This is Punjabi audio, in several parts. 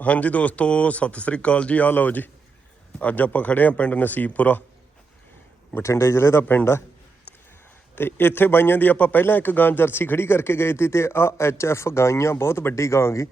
ਹਾਂਜੀ ਦੋਸਤੋ, ਸਤਿ ਸ੍ਰੀ ਅਕਾਲ ਜੀ। ਆ ਲਓ ਜੀ। ਅੱਜ ਆਪਾਂ ਖੜੇ ਆ ਪਿੰਡ ਨਸੀਬਪੁਰਾ। ਬਠਿੰਡੇ ਜ਼ਿਲ੍ਹੇ ਦਾ ਪਿੰਡ ਆ। ਤੇ ਇੱਥੇ ਬਾਈਆਂ ਦੀ ਆਪਾਂ ਪਹਿਲਾਂ ਇੱਕ ਗਾਂ ਜਰਸੀ ਖੜੀ ਕਰਕੇ ਗਏ ਸੀ ਤੇ ਆ ਐਫ ਗਾਈਆਂ, ਬਹੁਤ ਵੱਡੀ ਗਾਂ ਗਈ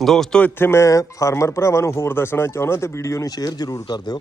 ਦੋਸਤੋ, ਇੱਥੇ ਮੈਂ ਫਾਰਮਰ ਭਰਾਵਾਂ ਨੂੰ ਹੋਰ ਦੱਸਣਾ ਚਾਹੁੰਦਾ ਤੇ ਵੀਡੀਓ ਨੂੰ ਸ਼ੇਅਰ ਜ਼ਰੂਰ ਕਰ ਦਿਓ।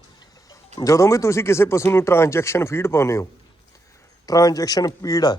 ਜਦੋਂ ਵੀ ਤੁਸੀਂ ਕਿਸੇ ਪਸ਼ੂ ਨੂੰ ਟ੍ਰਾਂਜੈਕਸ਼ਨ ਫੀਡ ਪਾਉਂਦੇ ਹੋ, ਟ੍ਰਾਂਜੈਕਸ਼ਨ ਫੀਡ ਆ,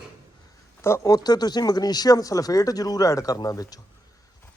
ਤਾਂ ਉੱਥੇ ਤੁਸੀਂ ਮੈਗਨੀਸ਼ੀਅਮ ਸਲਫੇਟ ਜ਼ਰੂਰ ਐਡ ਕਰਨਾ ਵਿੱਚ।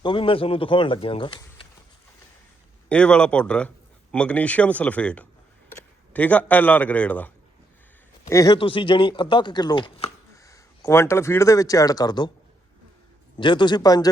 ਉਹ ਵੀ ਮੈਂ ਤੁਹਾਨੂੰ ਦਿਖਾਉਣ ਲੱਗਿਆਗਾ। ਇਹ ਵਾਲਾ ਪਾਊਡਰ ਹੈ ਮੈਗਨੀਸ਼ੀਅਮ ਸਲਫੇਟ ਠੀਕ ਆ ਐਲ ਆਰ ਗ੍ਰੇਡ ਦਾ। ਇਹ ਤੁਸੀਂ ਜਣੀ ਅੱਧਾ ਕੁ ਕਿਲੋ ਕੁਇੰਟਲ ਫੀਡ ਦੇ ਵਿੱਚ ਐਡ ਕਰ ਦਿਓ ਜੇ ਤੁਸੀਂ 5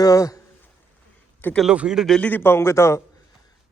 ਕਿ ਕਿਲੋ ਫੀਡ ਡੇਲੀ ਦੀ ਪਾਉਂਗੇ ਤਾਂ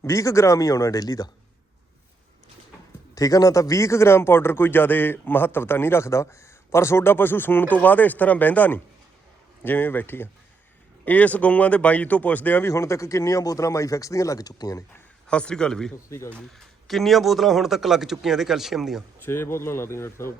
20 ਕੁ ਗ੍ਰਾਮ ਹੀ ਆਉਣਾ ਡੇਲੀ ਦਾ। ਠੀਕ ਹੈ ਨਾ ਤਾਂ 20 ਕੁ ਗ੍ਰਾਮ ਪਾਊਡਰ ਕੋਈ ਜ਼ਿਆਦਾ ਮਹੱਤਵਤਾ ਨਹੀਂ ਰੱਖਦਾ। ਪਰ ਸੋਡਾ ਪਸ਼ੂ ਸੂਣ ਤੋਂ ਬਾਅਦ ਇਸ ਤਰ੍ਹਾਂ ਬਹਿੰਦਾ ਨਹੀਂ, ਜਿਵੇਂ ਬੈਠੀ ਆ। ਇਸ ਗਊਆਂ ਦੇ ਬਾਈ ਤੋਂ ਪੁੱਛਦੇ ਆ ਵੀ ਹੁਣ ਤੱਕ ਕਿੰਨੀਆਂ ਬੋਤਲਾਂ ਮਾਈਫੈਕਸ ਦੀਆਂ ਲੱਗ ਚੁੱਕੀਆਂ ਨੇ? ਸਤਿ ਸ੍ਰੀ ਅਕਾਲ ਵੀ ਸਤਿ ਸ੍ਰੀ ਅਕਾਲ ਜੀ। ਕਿੰਨੀਆਂ ਬੋਤਲਾਂ ਹੁਣ ਤੱਕ ਲੱਗ ਚੁੱਕੀਆਂ ਦੇ ਕੈਲਸ਼ੀਅਮ ਦੀਆਂ? 6 ਬੋਤਲਾਂ ਲਾਤੀਆਂ ਡਾਕਟਰ ਸਾਹਿਬ।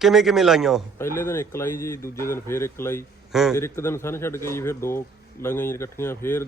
ਕਿਵੇਂ ਕਿਵੇਂ ਲਾਈਆਂ ਉਹ? ਪਹਿਲੇ ਦਿਨ ਇੱਕ ਲਾਈ ਜੀ ਦੂਜੇ ਦਿਨ ਫੇਰ ਇੱਕ ਲਾਈ। ਫਿਰ ਇੱਕ ਦਿਨ ਸਨ ਛੱਡ ਕੇ ਜੀ ਫਿਰ ਦੋ ਲਾਈਆਂ ਜੀ ਇਕੱਠੀਆਂ ਫੇਰ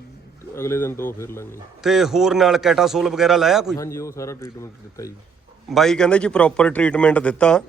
ਅਗਲੇ ਦਿਨ ਦੋ ਫੇਰ ਲਾਈਆਂ। ਤੇ ਹੋਰ ਨਾਲ ਕੈਟਾਸੋਲ ਵਗੈਰਾ ਲਾਇਆ ਕੋਈ? ਹਾਂਜੀ ਉਹ ਸਾਰਾ ਟ੍ਰੀਟਮੈਂਟ ਦਿੱਤਾ ਜੀ। ਬਾਈ ਕਹਿੰਦੇ ਜੀ ਪ੍ਰੋਪਰ ਟ੍ਰੀਟਮੈਂਟ ਦਿੱਤਾ।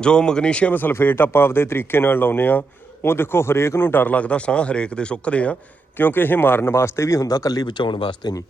ਜੋ ਮੈਗਨੀਸ਼ੀਅਮ ਸਲਫੇਟ ਆਪਾਂ ਆਪਦੇ ਤਰੀਕੇ ਨਾਲ ਲਾਉਨੇ ਆ ਉਹ ਦੇਖੋ, ਹਰੇਕ ਨੂੰ ਡਰ ਲੱਗਦਾ ਸਾਹ ਹਰੇਕ ਦੇ ਸੁੱਕਦੇ ਆ, ਕਿਉਂਕਿ ਇਹ ਮਾਰਨ ਵਾਸਤੇ ਵੀ ਹੁੰਦਾ, ਕੱਲੀ ਬਚਾਉਣ ਵਾਸਤੇ ਨਹੀਂ।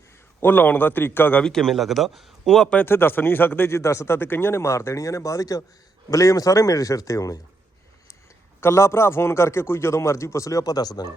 ਉਹ ਲਾਉਣ ਦਾ ਤਰੀਕਾ ਹੈਗਾ ਵੀ ਕਿਵੇਂ ਲੱਗਦਾ, ਉਹ ਆਪਾਂ ਇੱਥੇ ਦੱਸ ਨਹੀਂ ਸਕਦੇ, ਜੇ ਦੱਸਤਾ ਤੇ ਕਈਆਂ ਨੇ ਮਾਰ ਦੇਣੀਆਂ ਨੇ ਬਾਅਦ ਵਿੱਚ ਬਲੇਮ ਸਾਰੇ ਮੇਰੇ ਸਿਰ ਤੇ ਆਉਣੇ ਆ। ਕੱਲਾ ਭਰਾ ਫੋਨ ਕਰਕੇ ਕੋਈ ਜਦੋਂ ਮਰਜ਼ੀ ਪੁੱਛ ਲਿਓ, ਆਪਾਂ ਦੱਸ ਦਾਂਗੇ।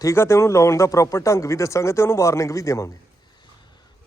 ਠੀਕ ਆ, ਤੇ ਉਹਨੂੰ ਲਾਉਣ ਦਾ ਪ੍ਰੋਪਰ ਢੰਗ ਵੀ ਦੱਸਾਂਗੇ ਤੇ ਉਹਨੂੰ ਵਾਰਨਿੰਗ ਵੀ ਦੇਵਾਂਗੇ।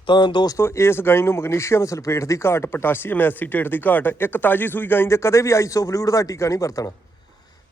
ਤਾਂ ਦੋਸਤੋ, ਇਸ ਗਾਈ ਨੂੰ ਮੈਗਨੀਸ਼ੀਅਮ ਸਲਫੇਟ ਦੀ ਘਾਟ ਪੋਟਾਸ਼ੀਅਮ ਐਸੀਟੇਟ ਦੀ ਘਾਟ, ਇੱਕ ਤਾਜੀ ਸੂਈ ਗਾਈ ਦੇ ਕਦੇ ਵੀ ਆਈਸੋਫਲੂਇਡ ਦਾ ਟੀਕਾ ਨਹੀਂ ਵਰਤਣਾ।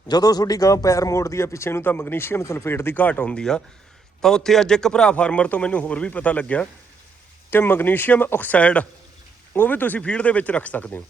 ਜਦੋਂ ਤੁਹਾਡੀ ਗਾਂ ਪੈਰ ਮੋੜਦੀ ਆ, ਪਿੱਛੇ ਨੂੰ ਤਾਂ ਮੈਗਨੀਸ਼ੀਅਮ ਸਲਫੇਟ ਦੀ ਘਾਟ ਹੁੰਦੀ ਆ, ਤਾਂ ਉੱਥੇ ਅੱਜ ਇੱਕ ਭਰਾ ਫਾਰਮਰ ਤੋਂ ਮੈਨੂੰ ਹੋਰ ਵੀ ਪਤਾ ਲੱਗਿਆ ਕਿ ਮੈਗਨੀਸ਼ੀਅਮ ਆਕਸਾਈਡ ਉਹ ਵੀ ਤੁਸੀਂ ਫੀਡ ਦੇ ਵਿੱਚ ਰੱਖ ਸਕਦੇ ਹੋ।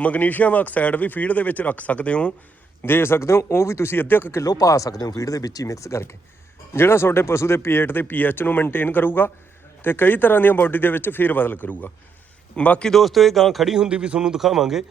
ਮੈਗਨੀਸ਼ੀਅਮ ਆਕਸਾਈਡ ਵੀ ਫੀਡ ਦੇ ਵਿੱਚ ਰੱਖ ਸਕਦੇ ਹੋ, ਦੇ ਸਕਦੇ ਹੋ, ਉਹ ਵੀ ਤੁਸੀਂ ਅੱਧੇ ਕੁ ਕਿਲੋ ਪਾ ਸਕਦੇ ਹੋ ਫੀਡ ਦੇ ਵਿੱਚ ਹੀ ਮਿਕਸ ਕਰਕੇ। ਜਿਹੜਾ ਤੁਹਾਡੇ ਪਸ਼ੂ ਦੇ ਪੀਐਚ ਤੇ ਪੀਐਚ ਨੂੰ ਮੇਨਟੇਨ ਕਰੂਗਾ ਤੇ ਕਈ ਤਰ੍ਹਾਂ ਦੀਆਂ ਬਾਡੀ ਦੇ ਵਿੱਚ ਫੇਰ ਬਦਲ ਕਰੂਗਾ। ਬਾਕੀ ਦੋਸਤੋ, ਇਹ ਗਾਂ ਖੜੀ ਹੁੰਦੀ ਵੀ ਤੁਹਾਨੂੰ ਦਿਖਾਵਾਂਗੇ।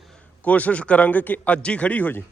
ਕੋਸ਼ਿਸ਼ ਕਰਾਂਗੇ ਕਿ ਅੱਜ ਹੀ ਖੜੀ ਹੋ ਜੇ।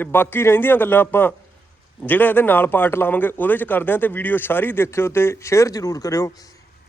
ਤੇ ਬਾਕੀ ਰਹਿੰਦੀਆਂ ਗੱਲਾਂ ਆਪਾਂ ਜਿਹੜਾ ਇਹਦੇ ਨਾਲ ਪਾਰਟ ਲਾਵਾਂਗੇ ਉਹਦੇ ਚ ਕਰਦੇ ਆ ਤੇ ਵੀਡੀਓ ਸਾਰੀ ਦੇਖਿਓ ਤੇ ਸ਼ੇਅਰ ਜ਼ਰੂਰ ਕਰਿਓ।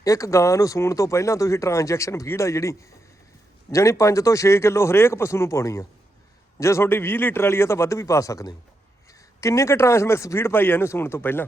ਇੱਕ ਗਾਂ ਨੂੰ ਸੂਣ ਤੋਂ ਪਹਿਲਾਂ ਤੁਸੀਂ ਟ੍ਰਾਂਜੈਕਸ਼ਨ ਫੀਡ ਆ ਜਿਹੜੀ ਜਾਣੀ 5 ਤੋਂ 6 ਕਿਲੋ ਹਰੇਕ ਪਸ਼ੂ ਨੂੰ ਪਾਉਣੀ ਆ। ਜੇ ਤੁਹਾਡੀ 20 ਲੀਟਰ ਵਾਲੀ ਆ ਤਾਂ ਵੱਧ ਵੀ ਪਾ ਸਕਦੇ ਹੋ। ਕਿੰਨੇ ਕ ਟ੍ਰਾਂਸਮਿਕਸ ਫੀਡ ਪਾਈ ਆ ਇਹਨੂੰ ਸੂਣ ਤੋਂ ਪਹਿਲਾਂ?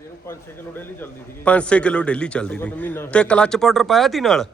ਇਹਨੂੰ 5-6 ਕਿਲੋ ਡੇਲੀ ਚੱਲਦੀ ਸੀਗੀ। 5-6 ਕਿਲੋ ਡੇਲੀ ਚੱਲਦੀ ਸੀ। ਤੇ ਕਲੱਚ ਪਾਊਡਰ ਪਾਇਆ ਤੀ ਨਾਲ?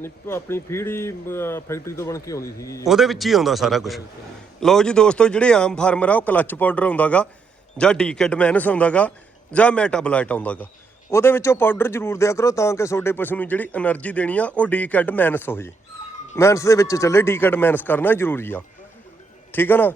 ਨਿੱਕੋ ਆਪਣੀ ਫੀੜੀ ਫੈਕਟਰੀ ਤੋਂ ਬਣ ਕੇ ਆਉਂਦੀ ਸੀਗੀ ਜੀ। ਉਹਦੇ ਵਿੱਚ ਹੀ ਆਉਂਦਾ ਸਾਰਾ ਕੁਝ ਲਓ ਜੀ ਦੋਸਤੋ, ਜਿਹੜੇ ਆਮ ਫਾਰਮਰ ਆ, ਉਹ ਕਲੱਚ ਪਾਊਡਰ ਆਉਂਦਾਗਾ, ਜਾਂ ਡੀਕੈਡ ਮੈਨਸ ਆਉਂਦਾਗਾ, ਜਾਂ ਮੈਟਾਬਲਾਈਟ ਆਉਂਦਾਗਾ। ਉਹਦੇ ਵਿੱਚ ਉਹ ਪਾਊਡਰ ਜ਼ਰੂਰ ਦਿਆ ਕਰੋ, ਤਾਂ ਕਿ ਤੁਹਾਡੇ ਪਸ਼ੂ ਨੂੰ ਜਿਹੜੀ એનર્ਜੀ ਦੇਣੀ ਆ, ਉਹ ਡੀਕੈਡ ਮੈਨਸ ਹੋ ਜੇ ਮੈਨਸ ਦੇ ਵਿੱਚ ਚੱਲੇ ਡੀਕੈਡ ਮੈਨਸ ਕਰਨਾ ਜ਼ਰੂਰੀ ਆ। ਠੀਕ ਆ ਨਾ?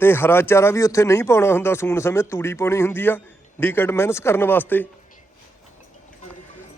ਤੇ ਹਰਾ ਚਾਰਾ ਵੀ ਉੱਥੇ ਨਹੀਂ ਪਾਉਣਾ ਹੁੰਦਾ, ਸੂਣ ਸਮੇਂ ਤੂੜੀ ਪਾਉਣੀ ਹੁੰਦੀ ਆ ਡੀਕੈਡ ਮੈਨਸ ਕਰਨ ਵਾਸਤੇ।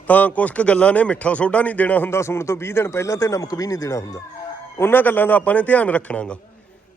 ਤਾਂ ਕੁਝ ਕੁ ਗੱਲਾਂ ਨੇ ਮਿੱਠਾ ਸੋਡਾ ਨਹੀਂ ਦੇਣਾ ਹੁੰਦਾ ਸੂਣ ਤੋਂ 20 ਦਿਨ ਪਹਿਲਾਂ ਤੇ ਨਮਕ ਵੀ ਨਹੀਂ ਦੇਣਾ ਹੁੰਦਾ। ਉਹਨਾਂ ਗੱਲਾਂ ਦਾ ਆਪਾਂ ਨੇ ਧਿਆਨ ਰੱਖਣਾਗਾ।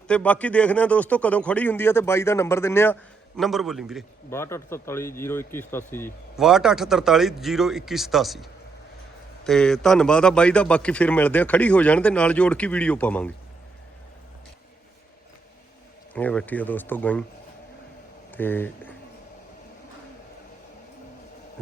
ਤੇ ਬਾਕੀ ਦੇਖਦੇ ਆ ਦੋਸਤੋ ਕਦੋਂ ਖੜੀ ਹੁੰਦੀ ਆ ਤੇ ਬਾਈ ਦਾ ਨੰਬਰ ਦਿੰਨੇ ਆ। ਨੰਬਰ ਬੋਲੀ ਵੀਰੇ। 6243012187 ਜੀ 6243012187 ਤੇ ਧੰਨਵਾਦ ਆ ਬਾਈ ਦਾ ਬਾਕੀ ਫਿਰ ਮਿਲਦੇ ਆ ਖੜੀ ਹੋ ਜਾਣ ਤੇ ਨਾਲ ਜੋੜ ਕੇ ਵੀਡੀਓ ਪਾਵਾਂਗੇ। ਇਹ ਬੈਠੀ ਆ ਦੋਸਤੋ ਗਈ। ਤੇ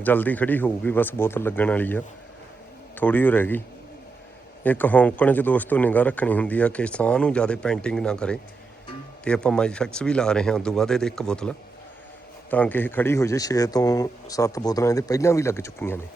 ਜਲਦੀ ਖੜੀ ਹੋਊਗੀ, ਬਸ ਬੋਤਲ ਲੱਗਣ ਵਾਲੀ ਆ। ਥੋੜੀ ਹੋ ਰਹਿ ਗਈ। ਇੱਕ ਹੌਂਕਣ ਚ ਦੋਸਤੋ ਨਿਗਾਹ ਰੱਖਣੀ ਹੁੰਦੀ ਆ ਕਿ ਸਾਹ ਨੂੰ ਜ਼ਿਆਦਾ ਪੈਂਟਿੰਗ ਨਾ ਕਰੇ। ਤੇ ਆਪਾਂ ਮਾਈਫੈਕਸ ਵੀ ਲਾ ਰਹੇ ਹਾਂ ਉਦੋਂ ਬਾਅਦ ਇਹਦੇ ਇੱਕ ਬੋਤਲ। ਤਾਂ ਕਿ ਇਹ ਖੜੀ ਹੋ ਜੇ 6 ਤੋਂ 7 ਬੋਤਲਾਂ ਇਹਦੇ ਪਹਿਲਾਂ ਵੀ ਲੱਗ ਚੁੱਕੀਆਂ ਨੇ।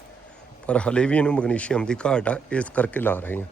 ਪਰ ਹਲੇ ਵੀ ਇਹਨੂੰ ਮੈਗਨੀਸ਼ੀਅਮ ਦੀ ਘਾਟ ਆ, ਇਸ ਕਰਕੇ ਲਾ ਰਹੇ ਹਾਂ।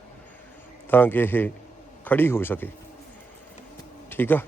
ਤਾਂ ਕਿ ਇਹ ਖੜੀ ਹੋ ਸਕੇ। ਠੀਕ ਆ?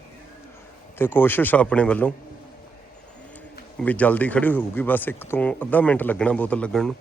ਤੇ ਕੋਸ਼ਿਸ਼ ਆਪਣੇ ਵੱਲੋਂ। ਵੀ ਜਲਦੀ ਖੜੀ ਹੋਊਗੀ, ਬਸ ਇੱਕ ਤੋਂ ਅੱਧਾ ਮਿੰਟ ਲੱਗਣਾ ਬੋਤਲ ਲੱਗਣ ਨੂੰ।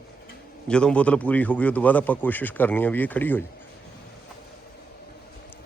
ਜਦੋਂ ਬੋਤਲ ਪੂਰੀ ਹੋ ਗਈ ਉਸ ਤੋਂ ਬਾਅਦ ਆਪਾਂ ਕੋਸ਼ਿਸ਼ ਕਰਨੀ ਆ ਵੀ ਇਹ ਖੜੀ ਹੋ ਜੇ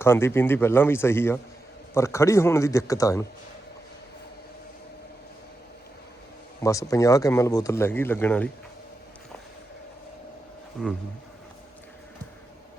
ਖਾਂਦੀ ਪੀਂਦੀ ਪਹਿਲਾਂ ਵੀ ਸਹੀ ਆ, ਪਰ ਖੜੀ ਹੋਣ ਦੀ ਦਿੱਕਤ ਆ ਇਹਨੂੰ। ਬਸ 50 ml ਬੋਤਲ ਲੱਗ ਗਈ ਲੱਗਣ ਵਾਲੀ। ਹੂੰ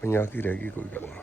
50 ਕੀ ਰਹਿ ਗਈ, ਕੋਈ ਗੱਲ ਨਹੀਂ।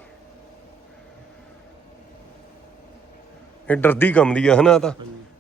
ਇਹ ਡਰਦੀ ਕੰਮ ਦੀ ਆ, ਹਨਾ ਤਾਂ?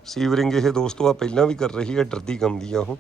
ਸੀਵਰਿੰਗ ਇਹ ਦੋਸਤੋ ਆ ਪਹਿਲਾਂ ਵੀ ਕਰ ਰਹੀ ਹੈ ਡਰਦੀ ਕੰਮ ਦੀ ਆ ਉਹ।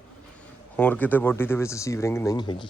ਹੋਰ ਕਿਤੇ ਬੋਡੀ ਦੇ ਵਿੱਚ ਸੀਵਰਿੰਗ ਨਹੀਂ ਹੈਗੀ।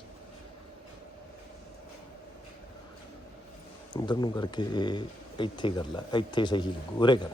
ਉਧਰ ਨੂੰ ਕਰਕੇ ਇਹ ਇੱਥੇ ਕਰ ਲੈ ਇੱਥੇ ਸਹੀ ਲੱਗੂ ਉਰੇ ਕਰ।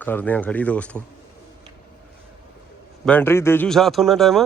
ਕਰਦੇ ਆ ਖੜੀ ਦੋਸਤੋ। ਬੈਟਰੀ ਦੇ ਜੂ ਸਾਥ ਉਹਨਾਂ ਟਾਈਮ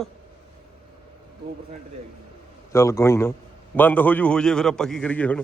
2% ਦੇ ਆ ਗਈ ਚੱਲ ਕੋਈ ਨਾ। ਬੰਦ ਹੋ ਜੂ ਹੋ ਜੇ ਫਿਰ ਆਪਾਂ ਕੀ ਕਰੀਏ ਹੁਣ?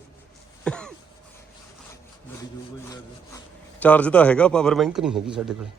ਚਾਰਜ ਤਾਂ ਹੈਗਾ ਪਾਵਰ ਬੈਂਕ ਨਹੀਂ ਹੈਗੀ ਸਾਡੇ ਕੋਲੇ।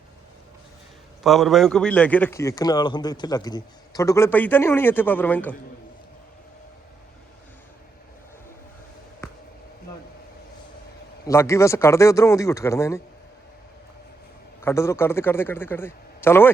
ਪਾਵਰ ਬੈਂਕ ਵੀ ਲੈ ਕੇ ਰੱਖੀ, ਇੱਕ ਨਾਲ ਹੁੰਦੇ ਇੱਥੇ ਲੱਗ ਜੀ। ਤੁਹਾਡੇ ਕੋਲੇ ਪਈ ਤਾਂ ਨਹੀਂ ਹੋਣੀ ਇੱਥੇ ਪਾਵਰ ਬੈਂਕ ਲੱਗ ਬਸ, ਕੱਢ ਉਧਰੋਂ, ਉਹਦੀ ਉੱਠ ਕੱਢਣਾ ਇਹਨੇ। ਕੱਢ ਉਧਰੋਂ ਕੱਢਦੇ ਕੱਢਦੇ ਕੱਢਦੇ ਕੱਢਦੇ ਚੱਲ ਓਏ।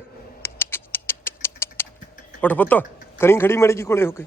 ਉੱਠ ਪੁੱਤ, ਕਰੀ ਖੜੀ ਮੜੀ ਜੀ ਕੋਲੇ ਹੋ ਕੇ।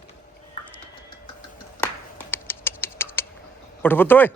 ਉੱਠ ਪੁੱਤ ਓਏ।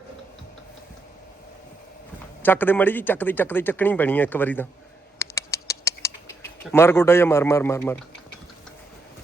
ਚੱਕ ਦੇ ਮੜੀ ਜੀ ਚੱਕ ਦੇ ਚੱਕ ਦੇ ਚੱਕਣੀ ਪੈਣੀ ਆ ਇੱਕ ਵਾਰੀ ਤਾਂ। ਮਾਰ ਗੋਡਾ ਜਾਂ ਮਾਰ ਮਾਰ ਮਾਰ ਮਾਰ।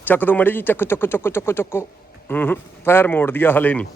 ਚੱਕ ਦੋ ਮੜੀ ਜੀ ਚੱਕ ਚੱਕ ਚੱਕ ਚੱਕ ਚੱਕ। ਹੂੰ ਹੂੰ ਪੈਰ ਮੋੜਦੀ ਆ, ਹਲੇ ਨਹੀਂ।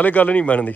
ਹਲੇ ਗੱਲ ਨਹੀਂ ਬਣਦੀ।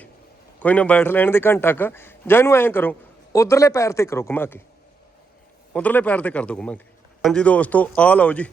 ਕੋਈ ਨਾ ਬੈਠ ਲੈਣ ਦੇ ਘੰਟਾ ਕ। ਜਾਂ ਇਹਨੂੰ ਐਂ ਕਰੋ, ਉਧਰਲੇ ਪੈਰ ਤੇ ਕਰੋ ਘੁਮਾ ਕੇ। ਉਧਰਲੇ ਪੈਰ ਤੇ ਕਰ ਦੋ ਘੁਮਾ ਕੇ। ਹਾਂਜੀ ਦੋਸਤੋ ਆ ਲਓ ਜੀ।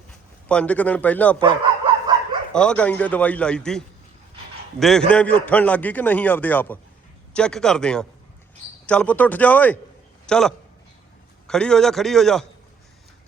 ਪੰਜ ਕੁ ਦਿਨ ਪਹਿਲਾਂ ਆਪਾਂ ਆਹ ਗਾਈ ਦੇ ਦਵਾਈ ਲਾਈ ਤੀ। ਦੇਖਦੇ ਆਂ ਵੀ ਉੱਠਣ ਲੱਗ ਗਈ ਕਿ ਨਹੀਂ ਆਪਦੇ ਆਪ। ਚੈੱਕ ਕਰਦੇ ਆਂ। ਚੱਲ ਪੁੱਤ, ਉੱਠ ਜਾ ਓਏ। ਚੱਲ। ਖੜੀ ਹੋ ਜਾ, ਖੜੀ ਹੋ ਜਾ।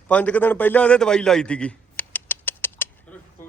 ਪੰਜ ਕੁ ਦਿਨ ਪਹਿਲਾਂ ਇਹਦੇ ਦਵਾਈ ਲਾਈ ਤੀਗੀ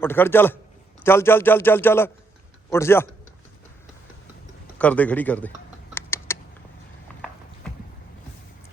ਉੱਠ ਖੜ, ਚੱਲ। ਚੱਲ ਚੱਲ ਚੱਲ ਚੱਲ ਚੱਲ। ਉੱਠ ਜਾ। ਕਰਦੇ, ਖੜੀ ਕਰਦੇ।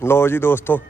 ਲਓ ਜੀ ਦੋਸਤੋ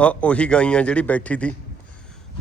ਆ ਉਹੀ ਗਾਈਆਂ ਜਿਹੜੀ ਬੈਠੀ ਤੀ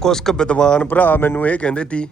ਕੁਛ ਕੁ ਵਿਦਵਾਨ ਭਰਾ ਮੈਨੂੰ ਇਹ ਕਹਿੰਦੇ ਤੀ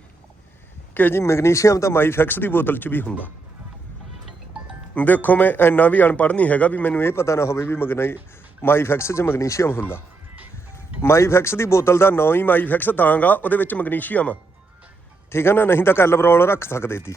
ਕਿ ਜੀ ਮੈਗਨੀਸ਼ੀਅਮ ਤਾਂ ਮਾਈਫੈਕਸ ਦੀ ਬੋਤਲ 'ਚ ਵੀ ਹੁੰਦਾ। ਦੇਖੋ, ਮੈਂ ਇੰਨਾ ਵੀ ਅਨਪੜ੍ਹ ਨਹੀਂ ਹੈਗਾ ਵੀ ਮੈਨੂੰ ਇਹ ਪਤਾ ਨਾ ਹੋਵੇ ਵੀ ਮਗਨਾਈ ਮਾਈਫੈਕਸ 'ਚ ਮੈਗਨੀਸ਼ੀਅਮ ਹੁੰਦਾ। ਮਾਈਫੈਕਸ ਦੀ ਬੋਤਲ ਦਾ ਨਾਂ ਹੀ ਮਾਈਫੈਕਸ ਤਾਂਗਾ ਉਹਦੇ ਵਿੱਚ ਮੈਗਨੀਸ਼ੀਅਮ ਆ। ਠੀਕ ਆ ਨਾ? ਨਹੀਂ ਤਾਂ ਕੈਲਬਰੋਲ ਰੱਖ ਸਕਦੇ ਸੀ।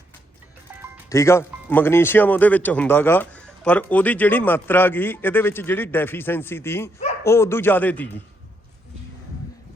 ਠੀਕ ਆ? ਮੈਗਨੀਸ਼ੀਅਮ ਉਹਦੇ ਵਿੱਚ ਹੁੰਦਾਗਾ ਪਰ ਉਹਦੀ ਜਿਹੜੀ ਮਾਤਰਾ ਗਈ ਇਹਦੇ ਵਿੱਚ ਜਿਹੜੀ ਡੈਫੀਸ਼ੈਂਸੀ ਤੀ, ਉਹ ਉਦੋਂ ਜ਼ਿਆਦਾ ਤੀਗੀ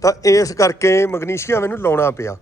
ਤਾਂ ਇਸ ਕਰਕੇ ਮੈਗਨੀਸ਼ੀਅਮ ਇਹਨੂੰ ਲਾਉਣਾ ਪਿਆ।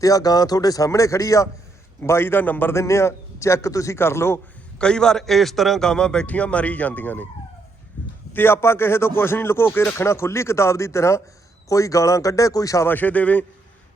ਤੇ ਆ ਗਾਂ ਤੁਹਾਡੇ ਸਾਹਮਣੇ ਖੜੀ ਆ। ਬਾਈ ਦਾ ਨੰਬਰ ਦਿੰਨੇ ਆ। ਚੈੱਕ ਤੁਸੀਂ ਕਰ ਲਓ। ਕਈ ਵਾਰ ਇਸ ਤਰ੍ਹਾਂ ਗਾਵਾਂ ਬੈਠੀਆਂ ਮਾਰੀ ਜਾਂਦੀਆਂ ਨੇ। ਤੇ ਆਪਾਂ ਕਿਸੇ ਤੋਂ ਕੁਝ ਨਹੀਂ ਲੁਕੋ ਕੇ ਰੱਖਣਾ ਖੁੱਲੀ ਕਿਤਾਬ ਦੀ ਤਰ੍ਹਾਂ ਕੋਈ ਗਾਲਾਂ ਕੱਢੇ, ਕੋਈ ਸ਼ਾਬਾਸ਼ੇ ਦੇਵੇ।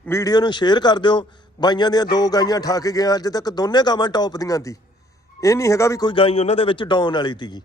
ਵੀਡੀਓ ਨੂੰ ਸ਼ੇਅਰ ਕਰ ਦਿਓ। ਬਾਈਆਂ ਦੀਆਂ ਦੋ ਗਾਈਆਂ ਠਾਕ ਕੇ ਗਿਆ ਅੱਜ ਤੱਕ ਦੋਨੇ ਗਾਵਾਂ ਟੌਪ ਦੀਆਂ ਤੀ ਇਹ ਨਹੀਂ ਹੈਗਾ ਵੀ ਕੋਈ ਗਾਈ ਉਹਨਾਂ ਦੇ ਵਿੱਚ ਡਾਊਨ ਵਾਲੀ ਸੀਗੀ।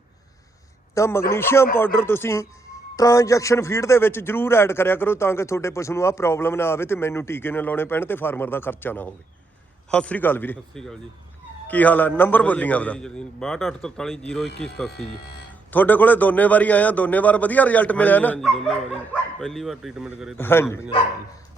ਤਾਂ ਮੈਗਨੀਸ਼ੀਅਮ ਪਾਊਡਰ ਤੁਸੀਂ ਟ੍ਰਾਂਜੈਕਸ਼ਨ ਫੀਡ ਦੇ ਵਿੱਚ ਜ਼ਰੂਰ ਐਡ ਕਰਿਆ ਕਰੋ ਤਾਂ ਕਿ ਤੁਹਾਡੇ ਪਸ਼ੂ ਨੂੰ ਆ ਪ੍ਰੋਬਲਮ ਨਾ ਆਵੇ ਤੇ ਮੈਨੂੰ ਟੀਕੇ ਨਾ ਲਾਉਣੇ ਪੈਣ ਤੇ ਫਾਰਮਰ ਦਾ ਖਰਚਾ ਨਾ ਹੋਵੇ। ਸਤਿ ਸ੍ਰੀ ਅਕਾਲ ਵੀਰੇ। ਸਤਿ ਸ਼੍ਰੀ ਅਕਾਲ ਜੀ। ਕੀ ਹਾਲ ਆ ਨੰਬਰ ਬੋਲੀ ਆਪਦਾ। 6243402187 ਜੀ। ਤੁਹਾਡੇ ਕੋਲੇ ਦੋਨੇ ਵਾਰੀ ਆਇਆ ਦੋਨੇ ਵਾਰ ਵਧੀਆ ਰਿਜ਼ਲਟ ਮਿਲਿਆ ਨਾ? ਹਾਂਜੀ ਦੋਨੇ ਵਾਰੀ। ਪਹਿਲੀ ਵਾਰ ਟ੍ਰੀਟਮੈਂਟ ਕਰੇ ਤਾਂ ਹਾਂਜੀ।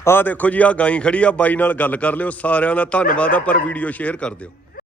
ਆਹ ਦੇਖੋ ਜੀ ਆ ਗਾਈ ਖੜੀ ਆ ਬਾਈ ਨਾਲ ਗੱਲ ਕਰ ਲਿਓ ਸਾਰਿਆਂ ਦਾ ਧੰਨਵਾਦ ਆ ਪਰ ਵੀਡੀਓ ਸ਼ੇਅਰ ਕਰ ਦਿਓ।